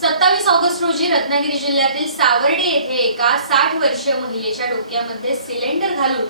सत्तावीस ऑगस्ट रोजी रत्नागिरी जिल्ह्यातील सावर्डे येथे एका साठ वर्षीय महिलेच्या डोक्यामध्ये सिलेंडर घालून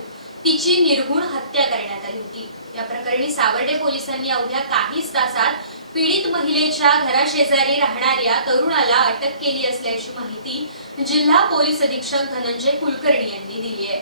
तिची निर्गुण हत्या करण्यात आली होती. या प्रकरणी सावर्डे पोलिसांनी अवघ्या काहीच तासात पीडित महिलेच्या घराशेजारी राहणाऱ्या तरुणाला अटक केली असल्याची माहिती जिल्हा पोलीस अधीक्षक धनंजय कुलकर्णी यांनी दिली आहे.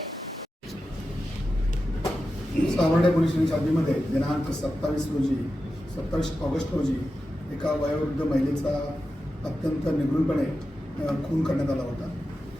सावर्डे पोलीस हद्दीमध्ये दिनांक सत्तावीस रोजी सत्तावीस ऑगस्ट रोजी एका वयोवृद्ध महिलेचा अत्यंत निगूळपणे खून करण्यात आला होता.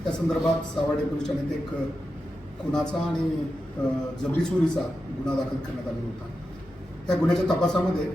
त्या संदर्भात सावाडे पोलीस ठाण्यात एक खुनाचा आणि जबरी चोरीचा गुन्हा दाखल करण्यात आलेला होता. त्या गुन्ह्याच्या तपासामध्ये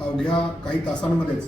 अवघ्या काही तासांमध्येच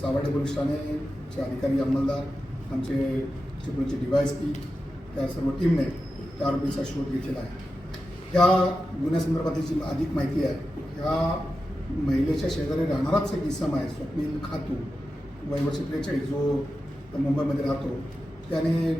सावाडे पोलीस ठाणेचे अधिकारी अंमलदार आमचे चिपळूणचे डिवायस पी त्या सर्व टीमने त्या आरोपीचा शोध घेतलेला आहे. या गुन्ह्यासंदर्भातली जी अधिक माहिती आहे ह्या महिलेच्या शेजारी राहणाराच एक इसम आहे स्वप्नील खातू. वय त्रेचाळीस जो मुंबईमध्ये राहतो त्याने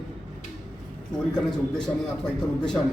चोरी करण्याच्या उद्देशाने अथवा इतर उद्देशाने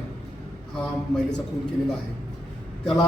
हा महिलेचा खून केलेला आहे. त्याला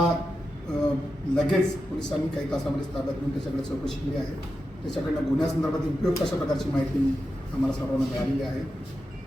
लगेच पोलिसांनी काही तासामध्ये ताब्यात घेऊन त्याच्याकडे चौकशी केली आहे. त्याच्याकडनं गुन्ह्यासंदर्भात उपयोग कशा प्रकारची माहिती आम्हाला सर्वांना मिळालेली आहे.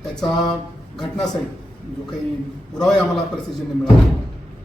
त्याचा घटनासहित जो काही पुरावे आम्हाला परिस्थितीने मिळाले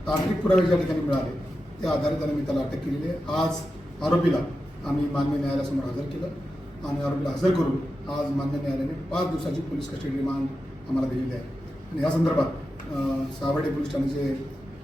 तांत्रिक पुरावे ज्या ठिकाणी मिळाले त्या आधारित आम्ही त्याला अटक केलेली आहे. आज आरोपीला आम्ही मान्य न्यायालयासमोर हजर केलं आणि आरोपीला हजर करून आज मान्य न्यायालयाने पाच दिवसाची पोलीस कस्टडी रिमांड आम्हाला दिलेली आहे. आणि या संदर्भात सावडे सावर्डे पोलीस ठाण्याचे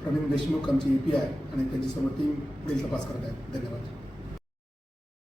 प्रवीण देशमुख आमची ए पी आय आणि त्यांची सर्व टीम पुढील तपास करत आहेत. धन्यवाद.